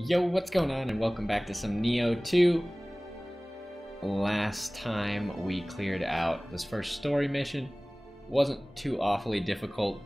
Yo, what's going on and welcome back to some Nioh 2. Last time we cleared out this first story mission. Wasn't too awfully difficult.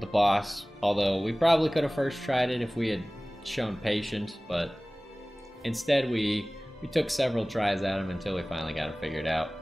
The boss, although we probably could have first tried it if we had shown patience, but instead we, we took several tries at him until we finally got it figured out.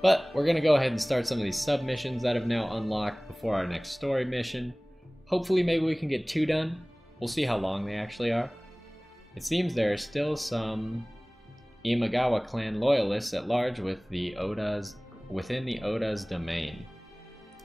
But we're going to go ahead and start some of these submissions that have now unlocked before our next story mission. Hopefully maybe we can get two done. We'll see how long they actually are. It seems there are still some Imagawa clan loyalists at large with the Oda's within the Oda's domain.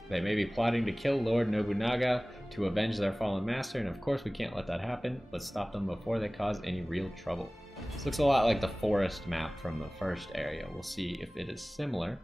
They may be plotting to kill Lord Nobunaga to avenge their fallen master, and of course we can't let that happen. Let's stop them before they cause any real trouble. This looks a lot like the forest map from the first area. We'll see if it is similar.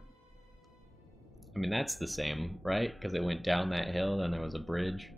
I mean, that's the same, right? Because it went down that hill, and there was a bridge.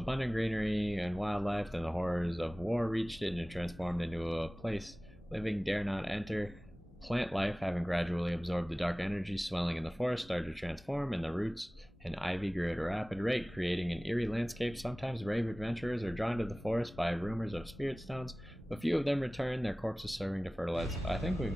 Abundant greenery and wildlife, then the horrors of war reached it and it transformed into a place living dare not enter. Plant life, having gradually absorbed the dark energy swelling in the forest, started to transform, and the roots and ivy grew at a rapid rate, creating an eerie landscape. Sometimes brave adventurers are drawn to the forest by rumors of spirit stones, but few of them return, their corpses serving to fertilize. I think we,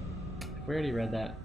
we already read that.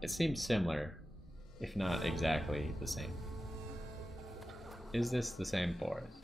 It seems similar, if not exactly the same. Is this the same forest?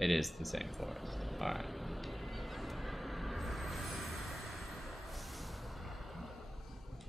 It is the same forest. Alright.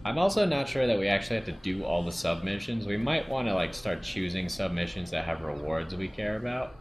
I'm also not sure that we actually have to do all the submissions. We might want to like start choosing submissions that have rewards we care about.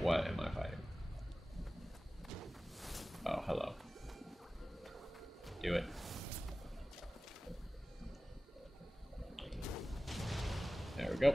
What am I fighting? Oh, hello. Do it. There we go.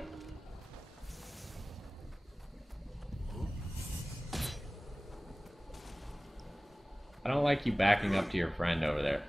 I don't like you backing up to your friend over there.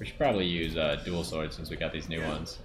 We should probably use uh, dual swords since we got these new ones.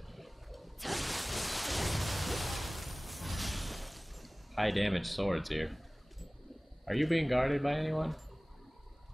High damage swords here. Are you being guarded by anyone?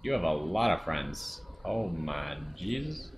You have a lot of friends. Oh my Jesus.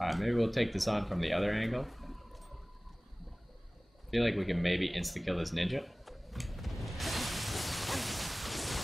Alright, maybe we'll take this on from the other angle. feel like we can maybe insta-kill this ninja.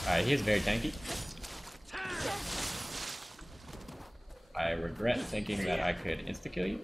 Alright, he is very tanky. I regret thinking that I could insta-kill you.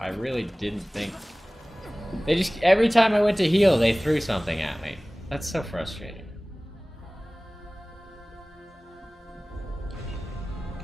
I really didn't think... They just, every time I went to heal, they threw something at me. That's so frustrating.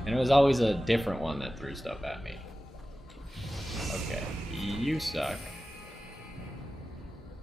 And it was always a different one that threw stuff at me. Okay, you suck.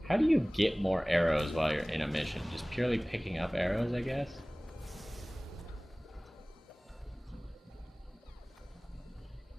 How do you get more arrows while you're in a mission? Just purely picking up arrows, I guess?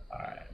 Alright.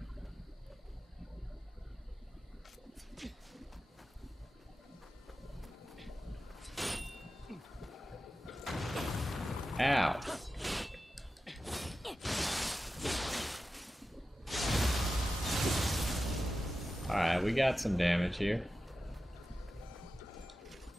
Ow. Alright, we got some damage here.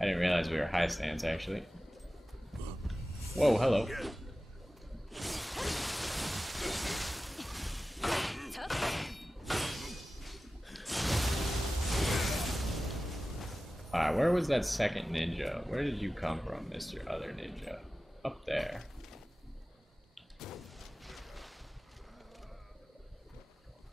I didn't realize we were high stance actually. Whoa, hello. Alright, where was that second ninja? Where did you come from, Mr. Other Ninja? Up there.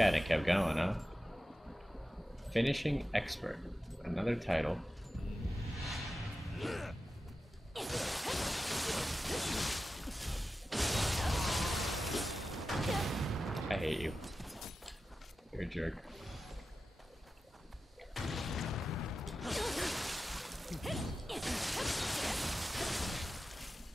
He just kept going, huh? Finishing Expert. Another title. I hate you. You're a jerk.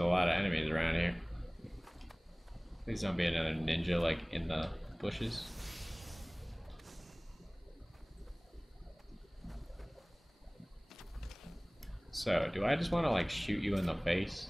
a lot of enemies around here. Please don't be another ninja, like, in the bushes. So, do I just want to, like, shoot you in the face?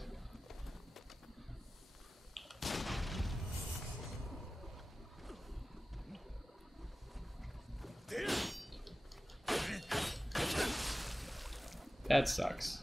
That sucks.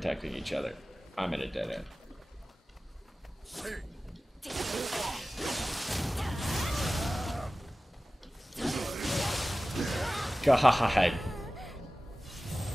Protecting each other. I'm at a dead end. God.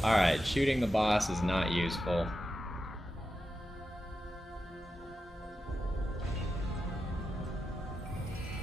Alright, shooting the boss is not useful.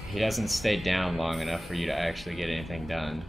He doesn't stay down long enough for you to actually get anything done.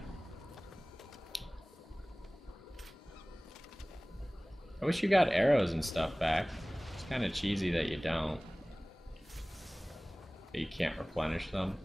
I wish you got arrows and stuff back. It's kind of cheesy that you don't. That you can't replenish them.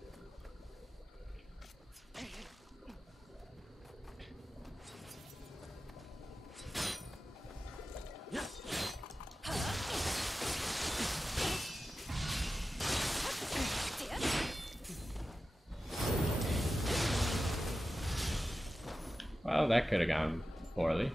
Well, that could have gone poorly.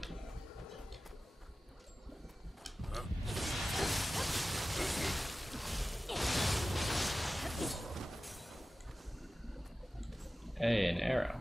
Hey, an arrow.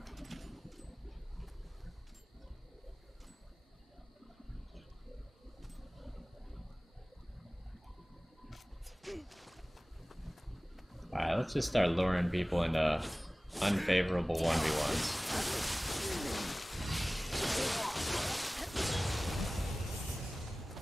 Alright, let's just start luring people into unfavorable 1v1s.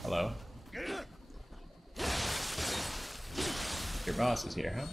Hello? Your boss is here, huh?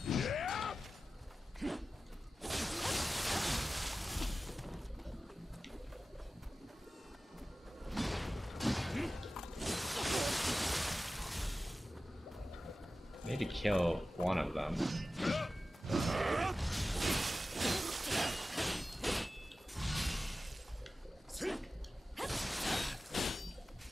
Kill one of them.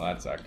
Well, that sucked.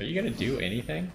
Are you gonna do anything?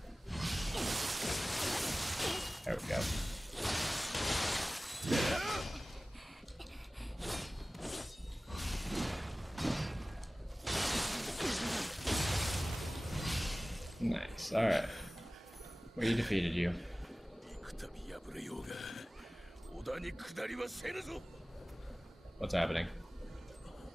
What's happening?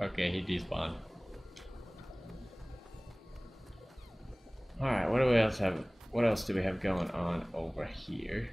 Okay, he despawned. Alright, what do we else have? What else do we have going on over here?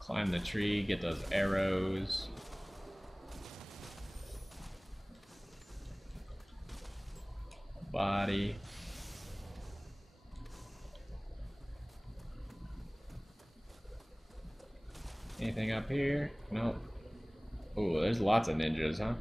Climb the tree, get those arrows. Body. Anything up here? Nope. Ooh, there's lots of ninjas, huh?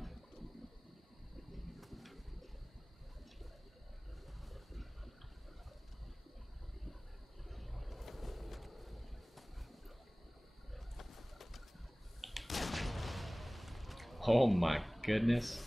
Oh my goodness.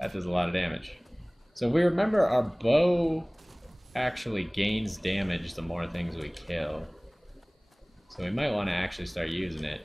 That does a lot of damage. So we remember our bow actually gains damage the more things we kill. So we might want to actually start using it.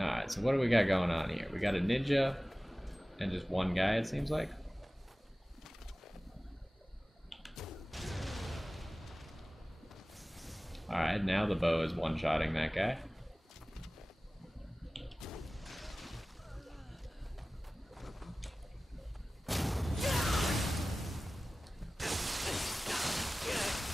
Alright, so what do we got going on here? We got a ninja and just one guy, it seems like. Alright, now the bow is one-shotting that guy.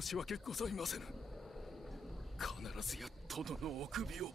申し訳ございませぬ必ずや殿のお首を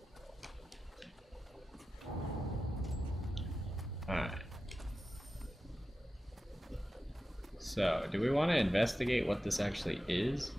So, do we want to investigate what this actually is?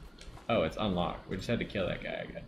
Oh, it's unlocked. We just had to kill that guy, I guess.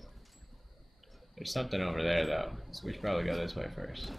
There's something over there, though, so we should probably go this way first.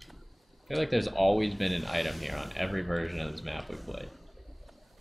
I feel like there's always been an item here on every version of this map we've played.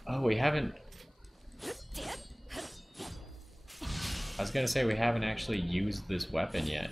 Oh, we haven't... I was gonna say we haven't actually used this weapon yet.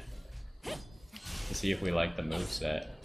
To see if we like the move set.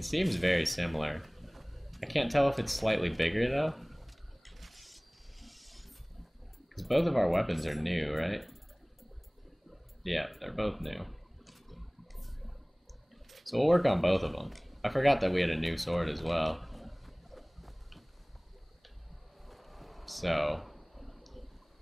It seems very similar. I can't tell if it's slightly bigger though. Because both of our weapons are new, right? Yeah, they're both new. So we'll work on both of them. I forgot that we had a new sword as well. So,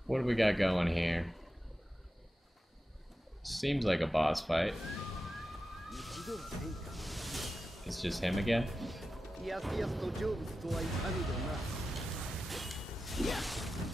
what do we got going here? Seems like a boss fight. It's just him again?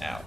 Ow.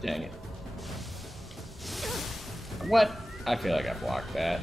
Dang it. What? I feel like I blocked that.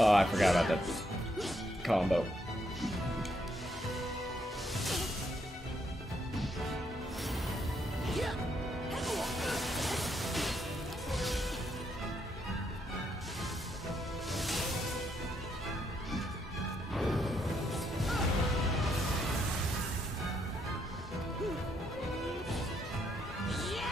Oh, I forgot about that combo.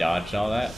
Can't dodged all that.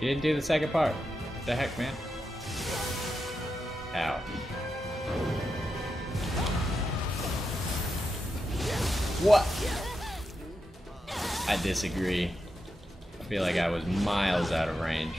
You didn't do the second part. What the heck, man? Ow. What? I disagree. Feel like I was miles out of range.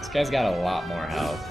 This guy's got a lot more health.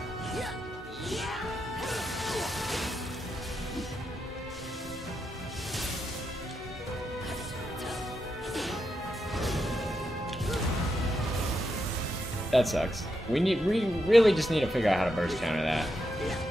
That sucks. We need we really just need to figure out how to burst counter that.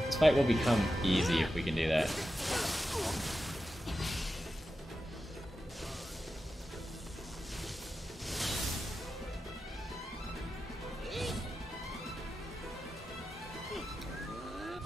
This fight will become easy if we can do that.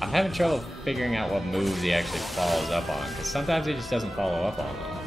I'm having trouble figuring out what moves he actually follows up on, because sometimes he just doesn't follow up on them.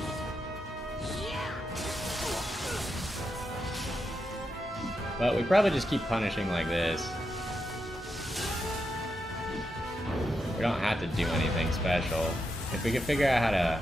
But we probably just keep punishing like this. We don't have to do anything special. If we could figure out how to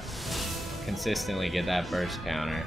consistently get that burst counter.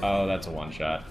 Oh, that's a one shot.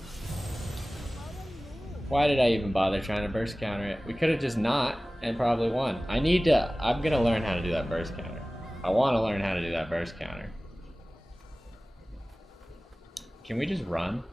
Why did I even bother trying to burst counter it? We could have just not and probably won. I need to, I'm gonna learn how to do that burst counter. I want to learn how to do that burst counter. Can we just run?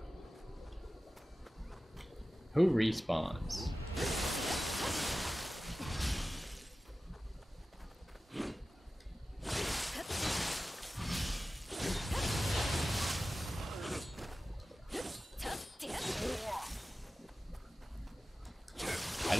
Who respawns?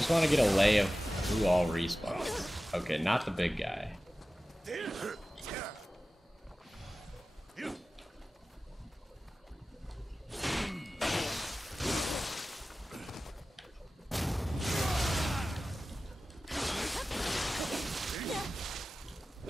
just want to get a lay of who all respawns. Okay, not the big guy.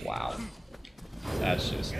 Wow. That's just...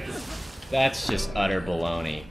That's just utter baloney.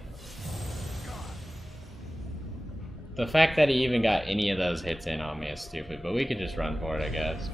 The fact that he even got any of those hits in on me is stupid, but we could just run for it, I guess.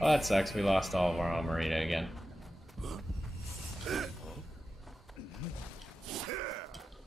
Well, that sucks. We lost all of our Amrita again.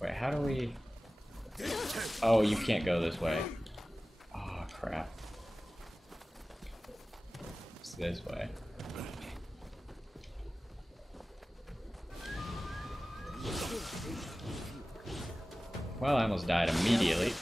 Wait, how do we... Oh, you can't go this way. Oh, crap. It's this way. Well, I almost died immediately.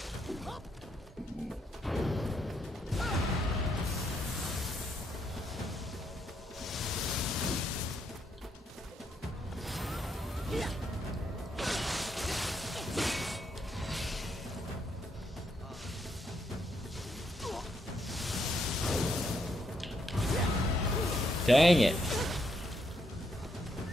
Dang it.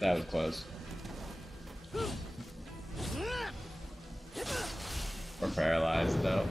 That was close. We're paralyzed though.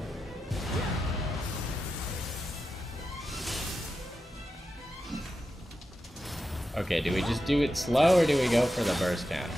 Okay, do we just do it slow or do we go for the burst counter?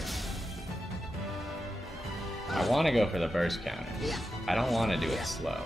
I want to go for the burst counter. I don't want to do it slow.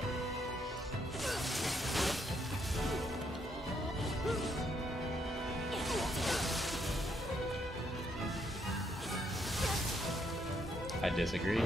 Disagree.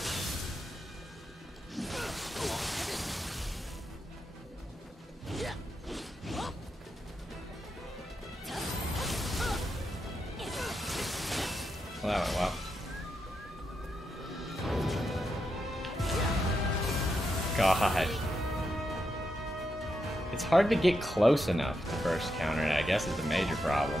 Hard to get close enough to burst counter it, I guess is the major problem.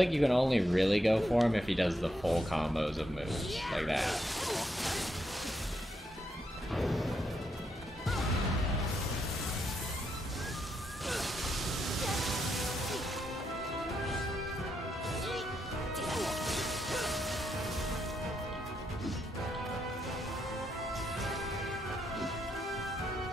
Like you can only really go for him if he does the full combos of moves, like that.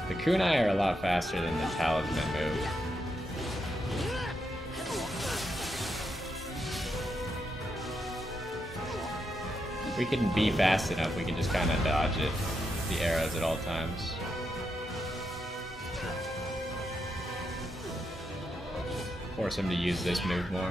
The kunai are a lot faster than the talisman move. If we can be fast enough, we can just kind of dodge it, the arrows at all times. Force him to use this move more,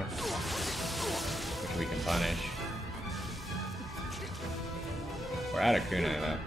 which we can punish. We're out of kunai though.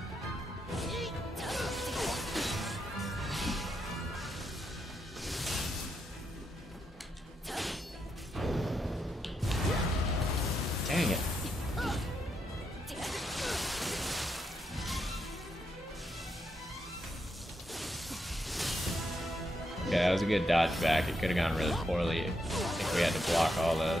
Dodge back. It could have gone really poorly if we had to block all those.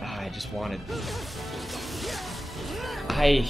Ah, I just wanted... I...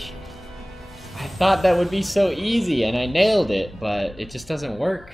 I thought that would be so easy and I nailed it, but it just doesn't work.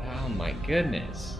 Oh my goodness.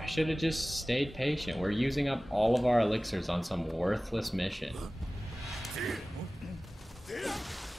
I should have just stayed patient. We're using up all of our elixirs on some worthless mission.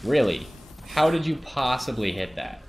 Really? How did you possibly hit that?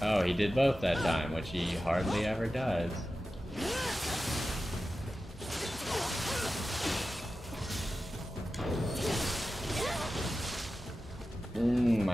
Oh, he did both that time, which he hardly ever does.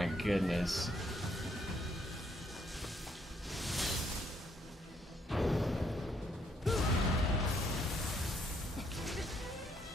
Goodness.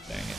Dang it.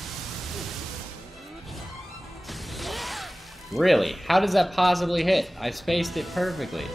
Really? How does that possibly hit? I spaced it perfectly.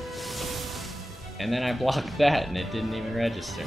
And then I blocked that and it didn't even register.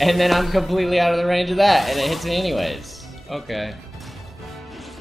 And then I'm completely out of the range of that and it hits me anyways. Okay.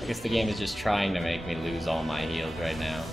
I guess the game is just trying to make me lose all my heals right now.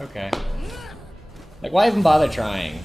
Okay. Like, why even bother trying?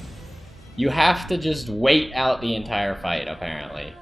You have to just wait out the entire fight, apparently.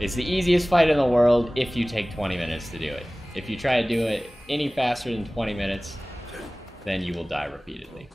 It's the easiest fight in the world if you take 20 minutes to do it. If you try to do it any faster than 20 minutes, then you will die repeatedly.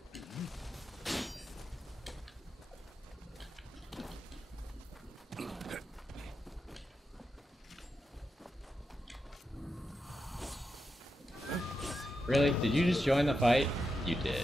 Really? Did you just join the fight? You did.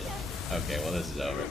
Okay, well this is over.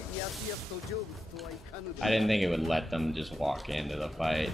I didn't think it would let them just walk into the fight.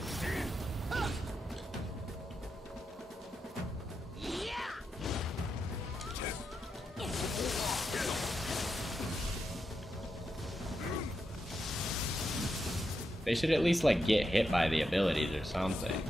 They should at least like get hit by the abilities or something.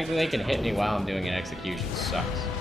Fact that they can hit me while I'm doing an execution sucks.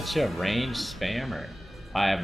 Such a range spammer. I have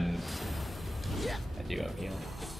I do have healing.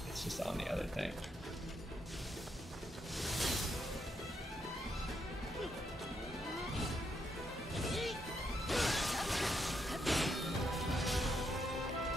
It's just on the other thing.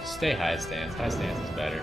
Stay high stance. High stance is better.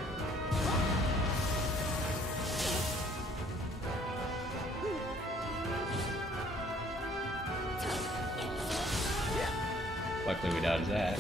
Luckily that.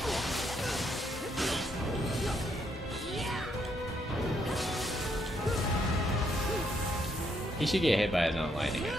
He should get hit by his own lightning. Feel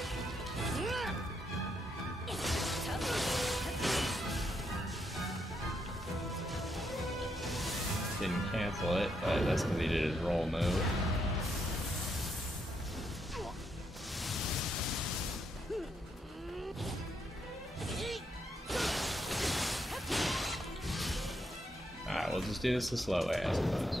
do this the slow way, I suppose.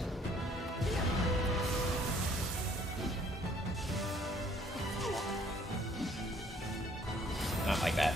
Not like that.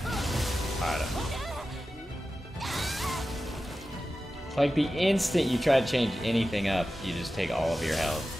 It's like the instant you try to change anything up, you just take all of your health.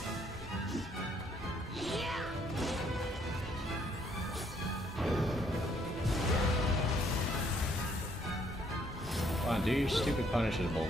do your stupid punishable.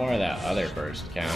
More of that other burst counter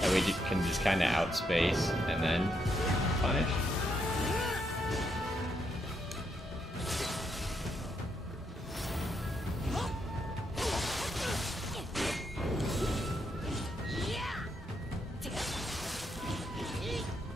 that we can just kind of outspace and then punish.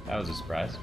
That was a surprise.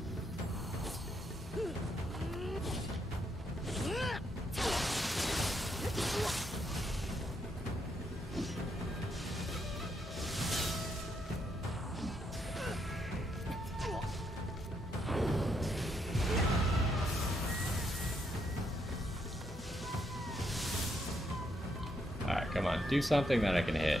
do something that I can hit.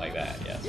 Like that, yes.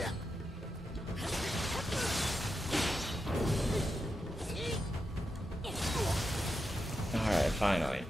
Alright, finally.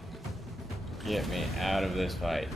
Get me out of this fight.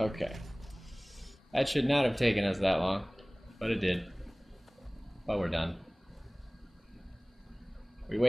Okay. That should not have taken us that long, but it did.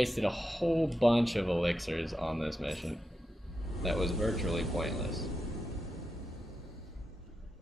Wasted a whole bunch of elixirs on this mission. That was virtually pointless.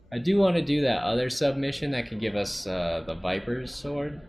I do want to do that other submission that can give us uh, the Viper's sword.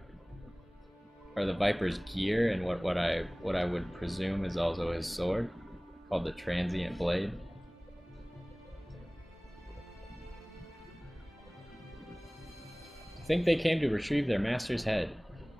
Or the Viper's gear and what, what I what I would presume is also his sword. Called the Transient Blade. I think they came to retrieve their master's head.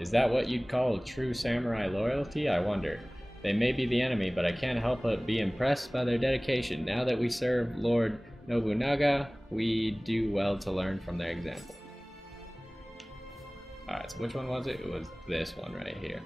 Is that what you'd call true samurai loyalty? I wonder. They may be the enemy, but I can't help but be impressed by their dedication. Now that we serve Lord Nobunaga, we do well to learn from their example. Alright, so which one was it? It was this one right here.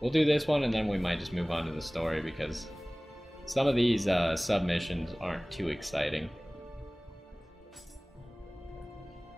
We'll do this one and then we might just move on to the story because some of these uh, submissions aren't too exciting.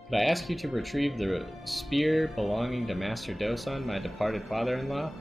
Could I ask you to retrieve the spear belonging to Master Dosan, my departed father-in-law?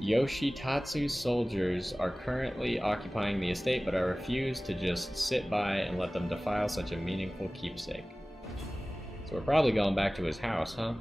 Yoshitatsu's soldiers are currently occupying the estate, but I refuse to just sit by and let them defile such a meaningful keepsake. So we're probably going back to his house, huh?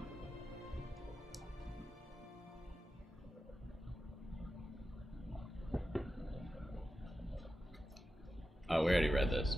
Oh, we already read this.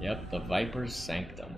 Yep, the Viper's Sanctum.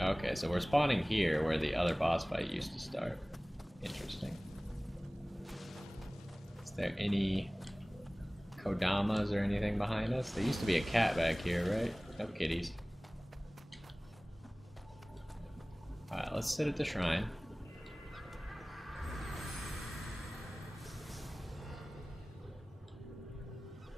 Okay, so we're spawning here where the other boss fight used to start. Interesting. Is there any Kodamas or anything behind us? There used to be a cat back here, right? No kitties. Alright, let's sit at the shrine.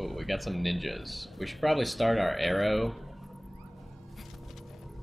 Oh, we got some ninjas. We should probably start our arrow.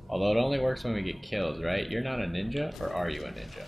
Although it only works when we get kills, right? You're not a ninja, or are you a ninja?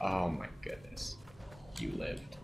Oh my goodness. You lived.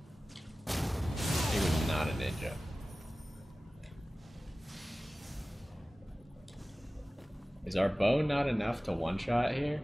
He was not a ninja. Is our bow not enough to one-shot here?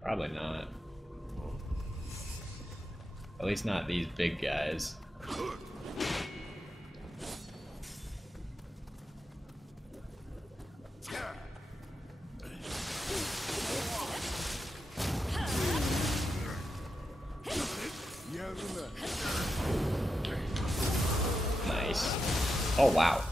Probably not. At least not these big guys. Nice. Oh wow.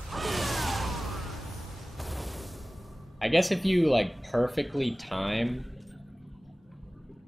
I guess if you like perfectly time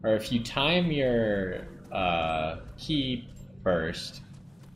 or if you time your uh, Ki burst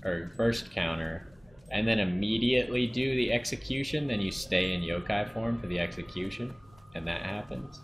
or burst counter and then immediately do the execution, then you stay in yokai form for the execution, and that happens.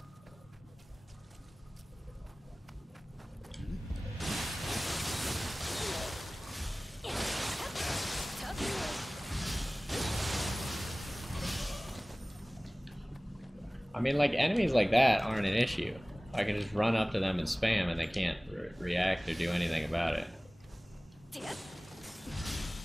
I mean, like, enemies like that aren't an issue. I can just run up to them and spam and they can't re react or do anything about it.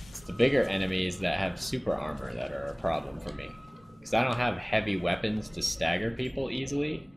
It's the bigger enemies that have super armor that are a problem for me. Because I don't have heavy weapons to stagger people easily.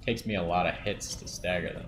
It takes me a lot of hits to stagger them.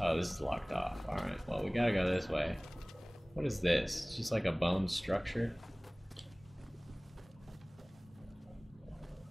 Oh, this is locked off. Alright, well, we gotta go this way. What is this? It's just like a bone structure?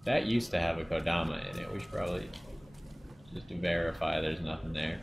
That used to have a Kodama in it. We should probably just to verify there's nothing there.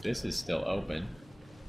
This is still open.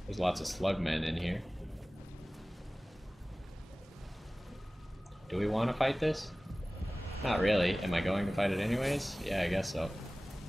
There's lots of slugmen in here. Do we want to fight this? Not really. Am I going to fight it anyways? Yeah, I guess so.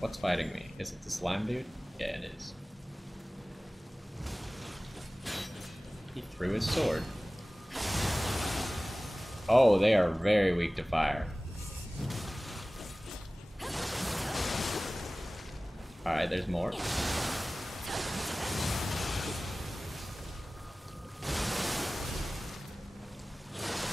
What's fighting me? Is it the slime dude? Yeah, it is. He threw his sword. Oh, they are very weak to fire. Alright, there's more.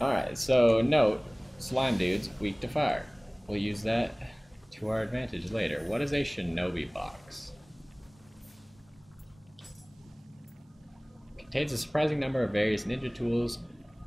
Alright, so note, slime dudes, weak to fire. We'll use that to our advantage later. What is a shinobi box? Contains a surprising number of various ninja tools.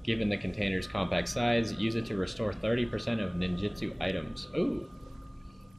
Given the container's compact size, use it to restore 30% of ninjutsu items. Ooh,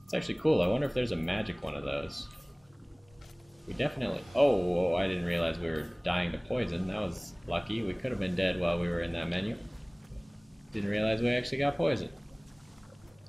it's actually cool. I wonder if there's a magic one of those. We definitely... Oh, whoa, I didn't realize we were dying to poison. That was lucky. We could have been dead while we were in that menu. Didn't realize we actually got poisoned.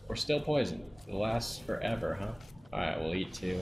We're still poisoned. It lasts forever, huh? Alright, we'll eat two.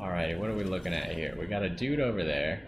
Alrighty, what are we looking at here? We got a dude over there.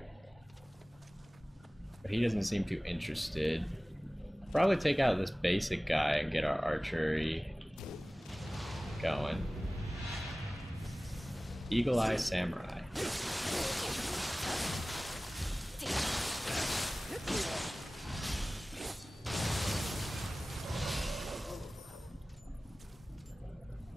But he doesn't seem too interested. Probably take out this basic guy and get our archery going. Eagle Eye Samurai.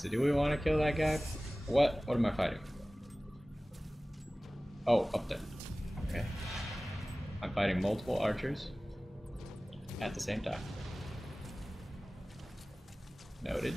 So do we want to kill that guy? What? What am I fighting? Oh, up there. Okay. I'm fighting multiple archers at the same time. Noted.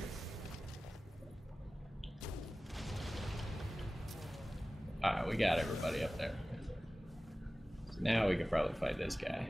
Alright, we got everybody up there. So now we can probably fight this guy.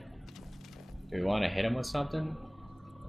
Do we want to hit him with something?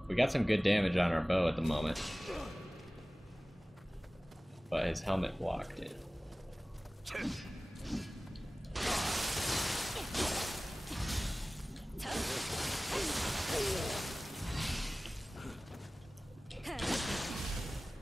We got some good damage on our bow at the moment but his helmet blocked it.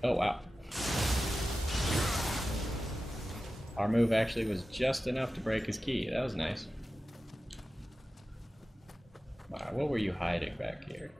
Oh wow. Our move actually was just enough to break his Ki. That was nice. Wow, what were you hiding back here?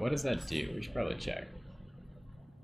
What does that do? We should probably check.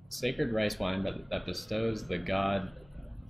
Sacred rice wine that bestows the god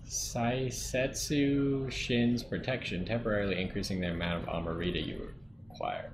Saisetsu Shin's protection, temporarily increasing the amount of Amrita you acquire.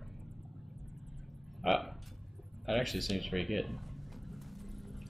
Oh, uh, that actually seems pretty good.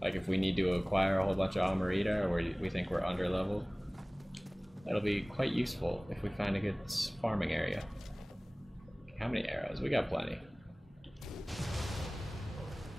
Like if we need to acquire a whole bunch of Amrita or we think we're under leveled, that'll be quite useful if we find a good farming area. How many arrows? We got plenty.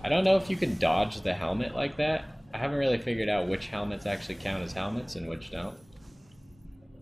I don't know if you can dodge the helmet like that. I haven't really figured out which helmets actually count as helmets and which don't.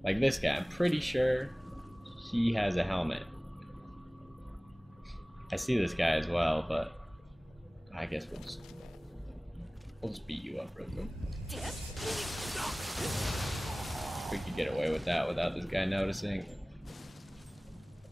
Like this guy, I'm pretty sure he has a helmet. I see this guy as well, but I guess we'll just we'll just beat you up real quick. We could get away with that without this guy noticing.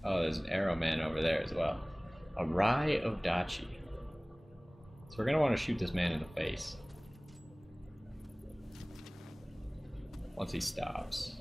Oh, there's an arrow man over there as well. A Rai of Dachi. So we're going to want to shoot this man in the face. Once he stops.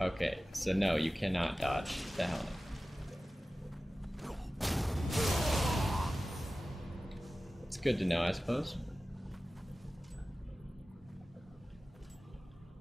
Okay, so no, you cannot dodge the helmet. It's good to know, I suppose.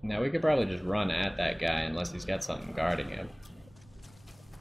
Now we could probably just run at that guy unless he's got something guarding him.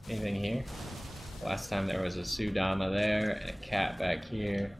Anything here? Last time there was a Sudama there and a cat back here.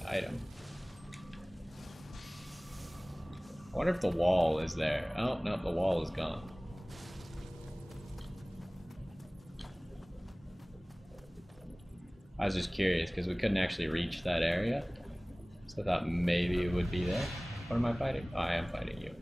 An item. I wonder if the wall is there. Oh, no, the wall is gone. I was just curious because we couldn't actually reach that area. So I thought maybe it would be there. What am I fighting? Oh, I am fighting you.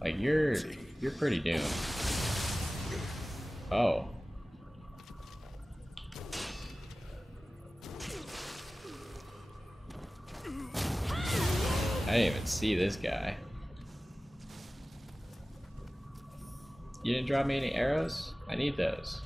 Like you're you're pretty doomed. Oh. I didn't even see this guy. You didn't drop me any arrows? I need those.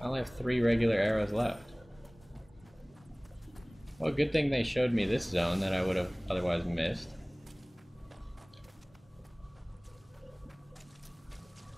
I only have three regular arrows left. Well, good thing they showed me this zone that I would have otherwise missed.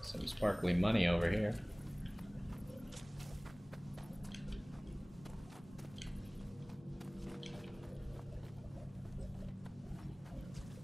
Some sparkly money over here.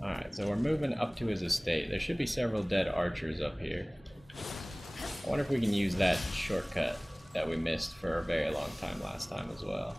Alright, so we're moving up to his estate. There should be several dead archers up here. I wonder if we can use that shortcut that we missed for a very long time last time as well.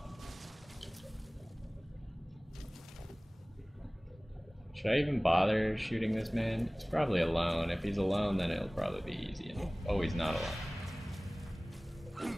Should I even bother shooting this man? He's probably alone. If he's alone, then it'll probably be easy. Oh, he's not alone.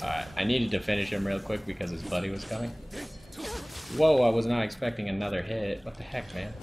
Alright, I needed to finish him real quick because his buddy was coming. Whoa, I was not expecting another hit. What the heck, man?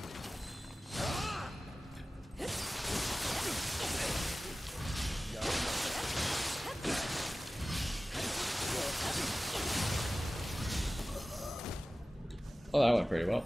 Well, that went pretty well.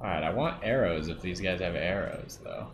Alright, I want arrows if these guys have arrows, though.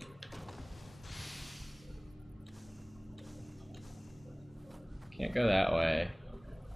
Can't go that way.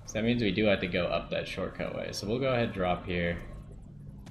So that means we do have to go up that shortcut way. So we'll go ahead and drop here.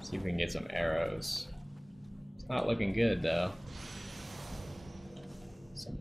See if we can get some arrows. It's not looking good, though. Some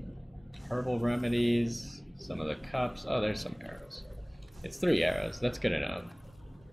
herbal remedies. Some of the cups. Oh, there's some arrows. It's three arrows. That's good enough.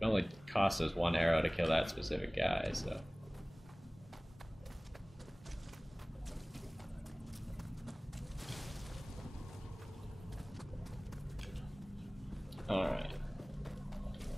It only costs us one arrow to kill that specific guy, so. Alright.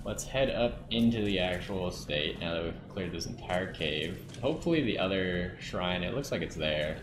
Let's head up into the actual estate now that we've cleared this entire cave. Hopefully the other shrine, it looks like it's there.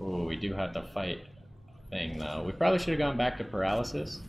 Ooh, we do have to fight thing though. We probably should have gone back to paralysis.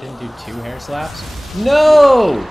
Didn't do two hair slaps? No!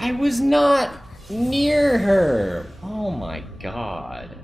I was not near her! Oh my god.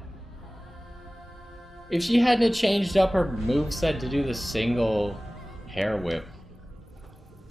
If she hadn't changed up her moveset to do the single hair whip,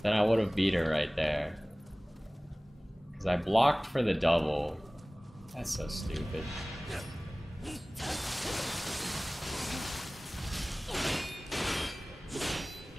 then I would have beat her right there. Because I blocked for the double. That's so stupid.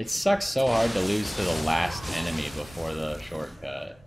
It sucks so hard to lose to the last enemy before the shortcut.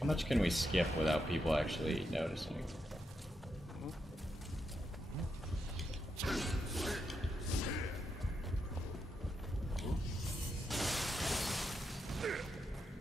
How much can we skip without people actually noticing?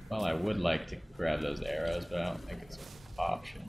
Well, I would like to grab those arrows, but I don't think it's an option.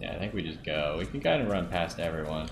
Yeah, I think we just go. We can kind of run past everyone.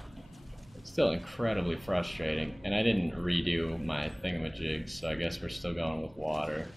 It's still incredibly frustrating. And I didn't redo my thingamajigs, so I guess we're still going with water.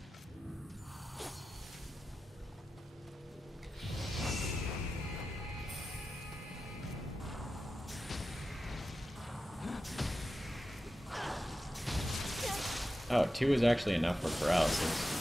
Oh, two is actually enough for paralysis.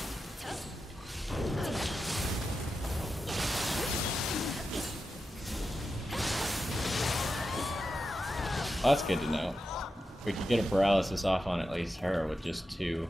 Well, that's good to know. We could get a paralysis off on at least her with just two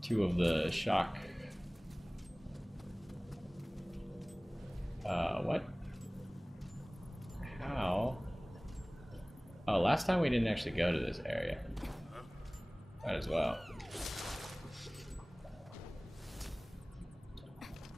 two of the shock. Uh, what? How? Oh, last time we didn't actually go to this area. Might as well.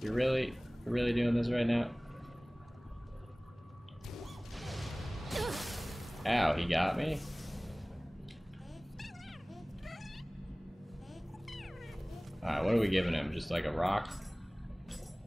You're really, you're really doing this right now? Ow, he got me? Alright, what are we giving him? Just like a rock?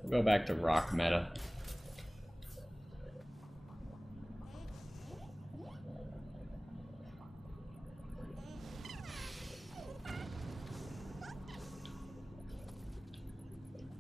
We'll go back to rock meta.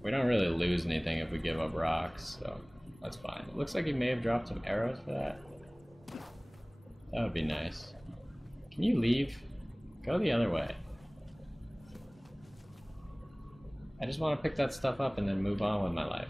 We don't really lose anything if we give up rocks, so that's fine. It looks like he may have dropped some arrows for that. That would be nice. Can you leave? Go the other way. I just want to pick that stuff up and then move on with my life.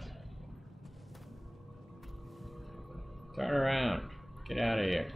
Turn around. Get out of here.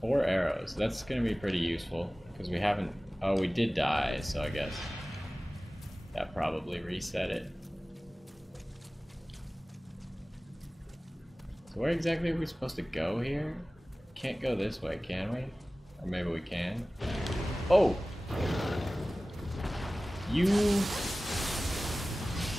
Four arrows. That's going to be pretty useful because we haven't... Oh, we did die, so I guess that probably reset it. So where exactly are we supposed to go here? Can't go this way, can we? Or maybe we can. Oh! You...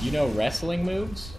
You know wrestling moves?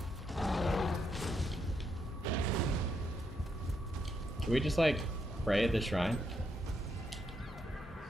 Can we just like pray at the shrine?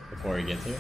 Before we get it?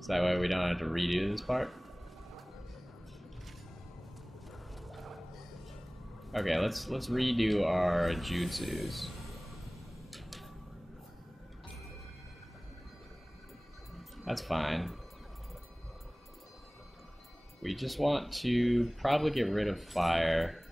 So that way we don't have to redo this part? Okay, let's let's redo our jutsus. That's fine. We just want to probably get rid of fire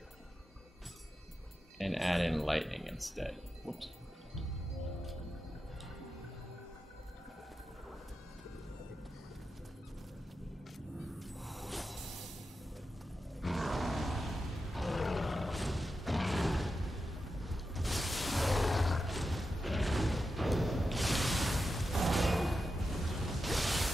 and add in lightning instead. Whoops.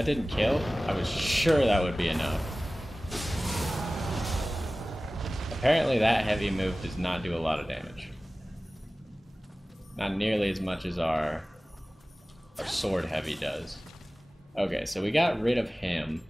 That didn't kill? I was sure that would be enough. Apparently that heavy move does not do a lot of damage. Not nearly as much as our, our sword heavy does. Okay, so we got rid of him.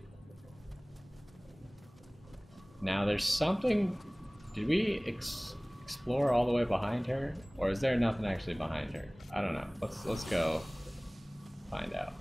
Now there's something... Did we ex explore all the way behind her? Or is there nothing actually behind her? I don't know. Let's, let's go find out.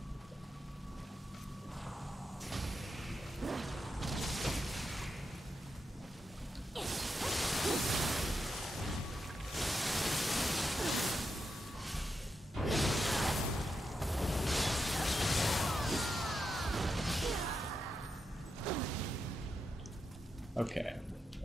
Okay.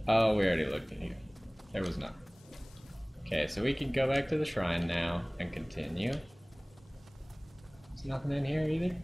Oh, we already looked in here. There was none. Okay, so we can go back to the shrine now and continue. There's nothing in here either?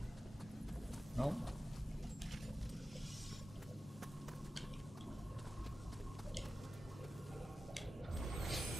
Nope.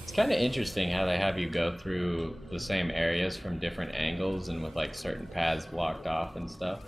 It's kind of interesting how they have you go through the same areas from different angles and with like certain paths blocked off and stuff.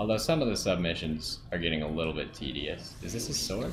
Although some of the submissions are getting a little bit tedious. Is this a sword?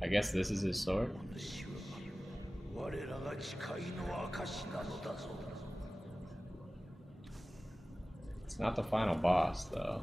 I guess this is his sword? It's not the final boss, though.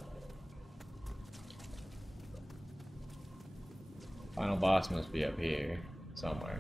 Final boss must be up here, somewhere.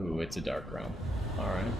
Ooh, it's a dark realm. Alright.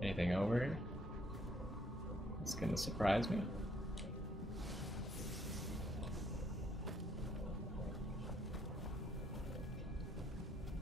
Anything over here? It's gonna surprise me.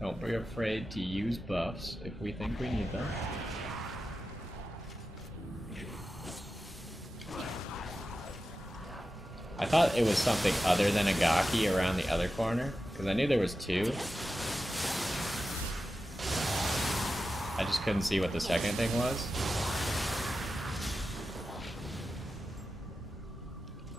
Don't be afraid to use buffs if we think we need them. I thought it was something other than a Gaki around the other corner, because I knew there was two. Just couldn't see what the second thing was.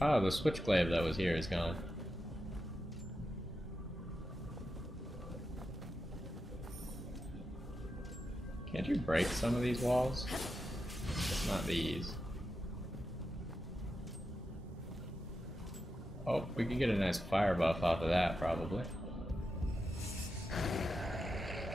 Oh, the switchblade that was here is gone. Can't you break some of these walls? Not these. Oh, we could get a nice fire buff off of that, probably.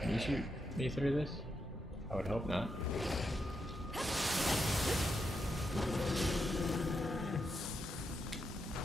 Can you shoot me through this? I would hope not.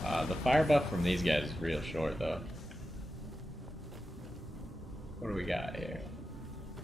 Uh, the fire buff from these guys is real short, though. What do we got here?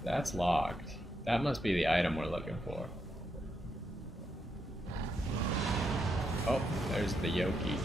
That's locked. That must be the item we're looking for. Oh, there's the Yoki.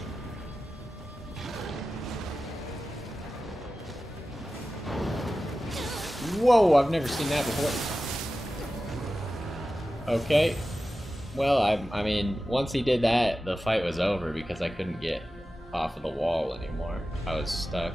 Whoa, I've never seen that before. Okay. Well, I, I mean, once he did that, the fight was over because I couldn't get off of the wall anymore. I was stuck.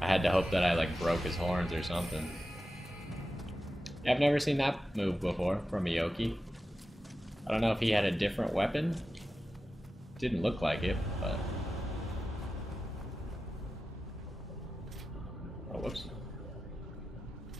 I had to hope that I, like, broke his horns or something. I've never seen that move before from Yoki. I don't know if he had a different weapon. Didn't look like it, but... Oh, whoops.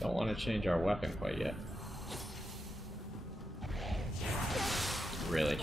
Don't want to change our weapon quite yet. Really?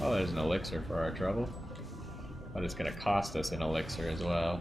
Oh, there's an elixir for our trouble. But it's gonna cost us an elixir as well.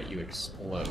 Alright, you explode.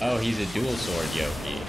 Oh, he's a dual sword Yoki.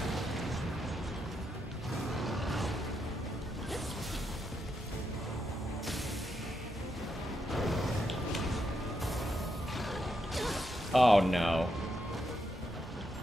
Oh no.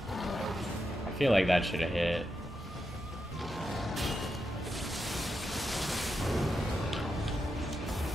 I feel like that should have hit.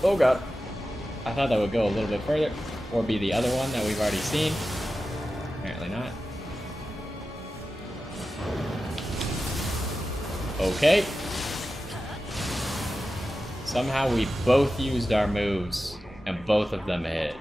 Oh god. I thought that would go a little bit further, or be the other one that we've already seen. Apparently not. Okay. Somehow we both used our moves, and both of them hit.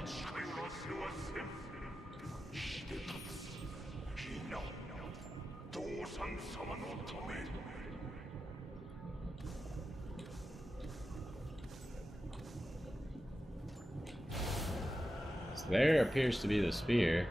Appears to be the spear.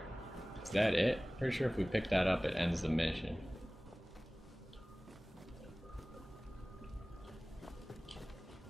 Is that it? Pretty sure if we pick that up, it ends the mission.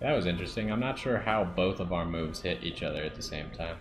That was interesting. I'm not sure how both of our moves hit each other at the same time.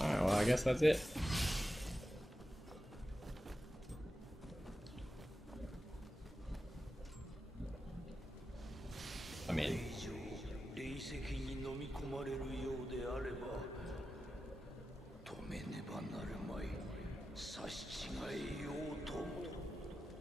Alright, well I guess that's it.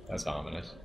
That's ominous.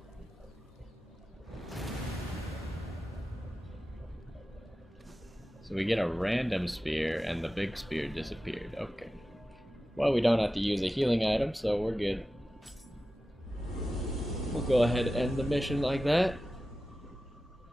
So we get a random spear and the big spear disappeared. Okay. Well, we don't have to use a healing item, so we're good. We'll go ahead and end the mission like that.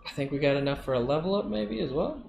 I think we got enough for a level up maybe as well.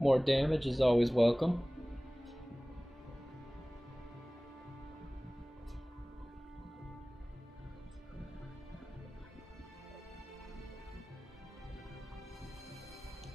More damage is always welcome.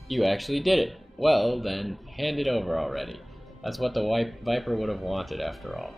You actually did it. Well, then, hand it over already. That's what the Viper would have wanted after all.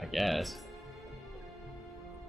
I guess.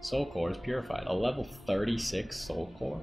Soul Core is purified. A level 36 Soul Core?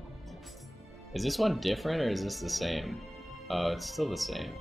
Is this one different or is this the same? Oh, it's still the same.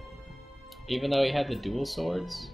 Even though he had the dual swords?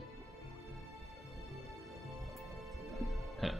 Huh.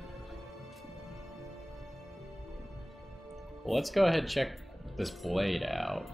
Let's go ahead and check this blade out.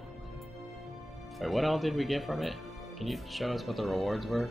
Wait, what all did we get from it? Can you show us what the rewards were?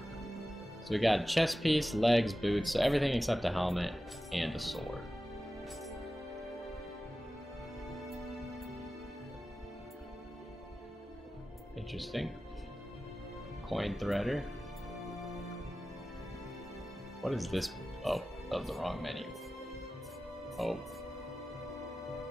So we got chest piece, legs, boots, so everything except a helmet and a sword. Interesting. Coin threader. What is this? Oh, that was the wrong menu. Oh.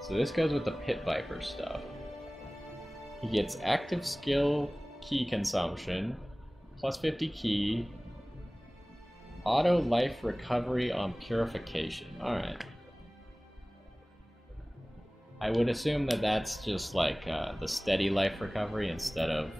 So this goes with the Pit Viper stuff. He gets active skill Ki consumption, plus 50 Ki, auto life recovery on purification. Alright. I would assume that that's just like uh, the steady life recovery instead of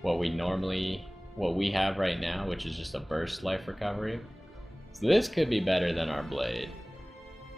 what we normally, what we have right now, which is just a burst life recovery. So this could be better than our blade.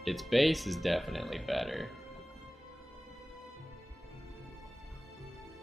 Its base is definitely better.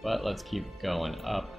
But let's keep going up.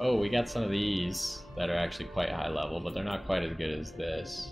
Oh, we got some of these that are actually quite high level, but they're not quite as good as this.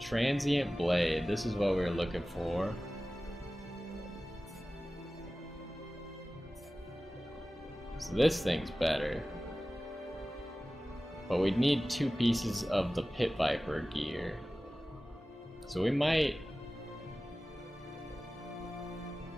Transient Blade, this is what we were looking for. So this thing's better. But we'd need two pieces of the Pit Viper gear. So we might...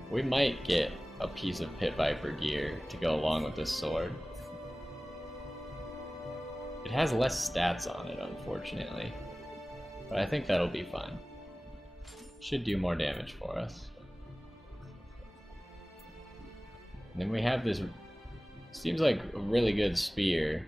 We might get a piece of Pit Viper gear to go along with this sword. It has less stats on it, unfortunately. But I think that'll be fine. Should do more damage for us. And then we have this, seems like a really good spear.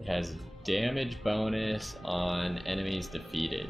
It has damage bonus on enemies defeated.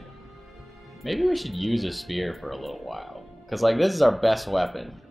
Maybe we should use a spear for a little while. Because like this is our best weapon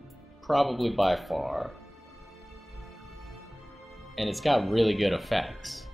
probably by far. And it's got really good effects.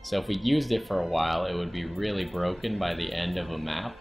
So if we used it for a while, it would be really broken by the end of a map,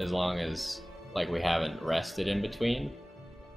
as long as like we haven't rested in between.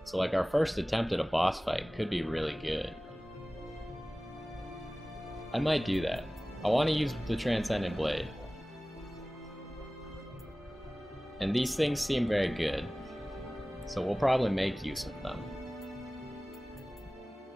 So like our first attempt at a boss fight could be really good. I might do that. I want to use the Transcendent Blade. And these things seem very good. So we'll probably make use of them.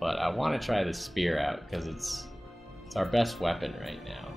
But I want to try the spear out because it's it's our best weapon right now.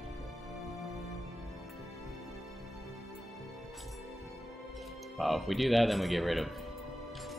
If we do that, then we get rid of...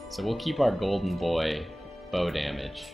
So we'll keep our Golden Boy bow damage.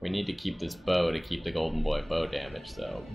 We need to keep this bow to keep the Golden Boy bow damage, though.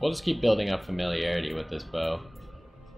We'll just keep building up familiarity with this bow.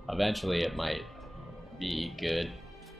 Eventually it might be good,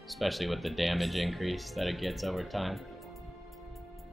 especially with the damage increase that it gets over time.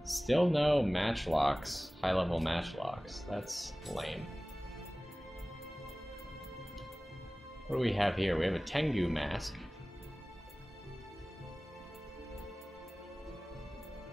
Still no matchlocks, high level matchlocks. That's lame. What do we have here? We have a Tengu mask.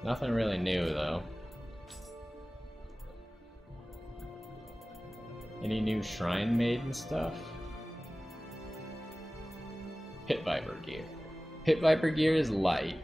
Nothing really new though. Any new Shrine Maiden stuff? Pit Viper gear. Pit Viper gear is light.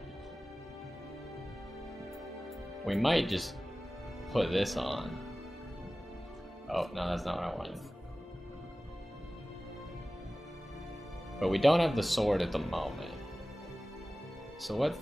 We might just put this on. Oh, no, that's not what I wanted. But we don't have the sword at the moment. So what?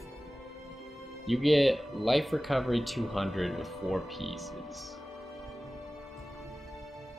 You get life recovery 200 with four pieces.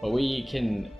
But we can...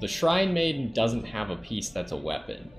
The Shrine Maiden doesn't have a piece that's a weapon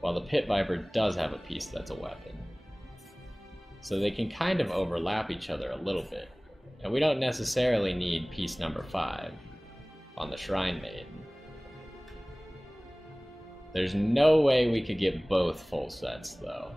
while the Pit Viper does have a piece that's a weapon. So they can kind of overlap each other a little bit. And we don't necessarily need piece number 5 on the Shrine Maiden. There's no way we could get both full sets, though.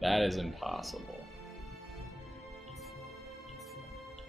That is impossible.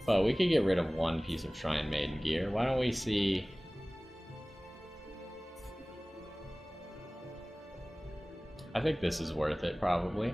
But we could get rid of one piece of Shrine Maiden gear. Why don't we see... I think this is worth it, probably.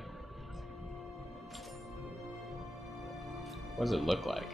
What does it look like?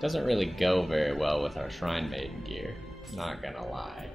Doesn't really go very well with our Shrine Maiden gear. Not gonna lie.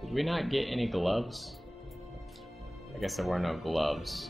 Did we not get any gloves? I guess there were no gloves.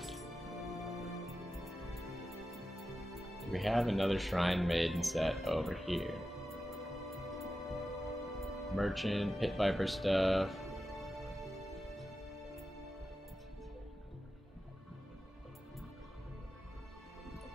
Do we have another Shrine Maiden set over here? Merchant, Pit Viper stuff.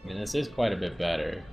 I mean, this is quite a bit better.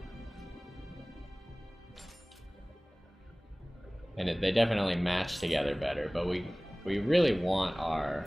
And it, they definitely match together better, but we we really want our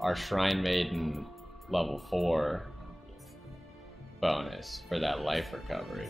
our Shrine Maiden level 4 bonus for that life recovery.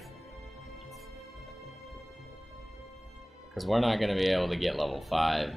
Because we're not going to be able to get level 5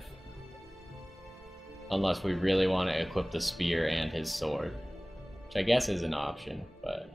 unless we really want to equip the spear and his sword. Which I guess is an option, but...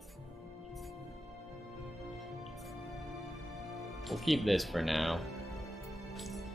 We'll keep this for now.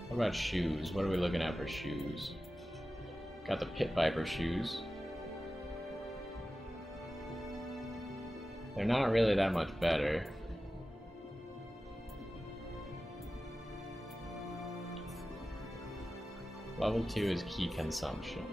What about shoes? What are we looking at for shoes? Got the Pit Viper shoes. They're not really that much better. Level 2 is Ki consumption.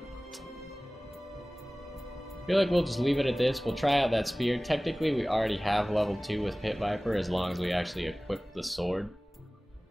I feel like we'll just leave it at this. We'll try out that spear. Technically, we already have level 2 with Pit Viper as long as we actually equip the sword.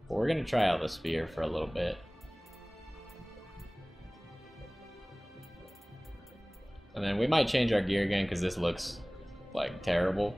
But we're going to try out the spear for a little bit. And then we might change our gear again because this looks like terrible.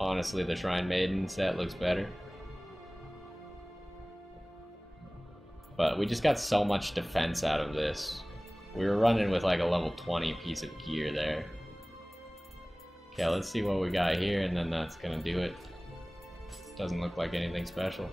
Honestly, the Shrine Maiden set looks better. But we just got so much defense out of this. We were running with like a level 20 piece of gear there. Okay, let's see what we got here and then that's gonna do it. Doesn't look like anything special.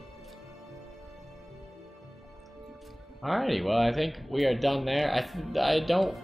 Alrighty, well I think we are done there. I, I don't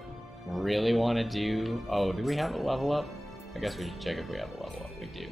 really want to do... Oh, do we have a level up? I guess we should check if we have a level up. We do.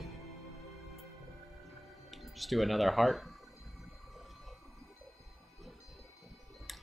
Just do another heart.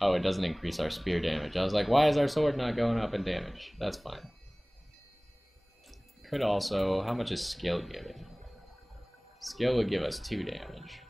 Oh, it doesn't increase our spear damage. I was like, why is our sword not going up in damage? That's fine. Could also... How much is skill giving? Skill would give us 2 damage.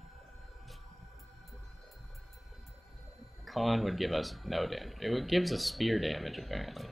Con would give us no damage. It would gives us spear damage, apparently.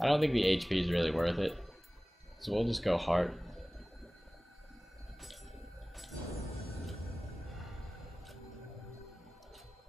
I don't think the HP is really worth it. So we'll just go heart.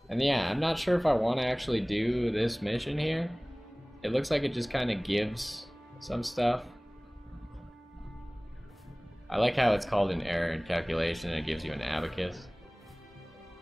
And yeah, I'm not sure if I want to actually do this mission here. It looks like it just kind of gives some stuff. I like how it's called an error in calculation and it gives you an abacus.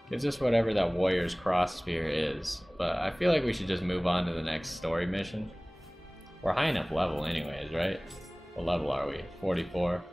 Gives us whatever that warrior's cross spear is, but I feel like we should just move on to the next story mission. We're high enough level anyways, right? What level are we? 44.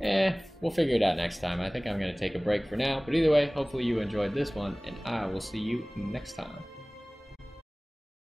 Eh, we'll figure it out next time. I think I'm going to take a break for now. But either way, hopefully you enjoyed this one, and I will see you next time.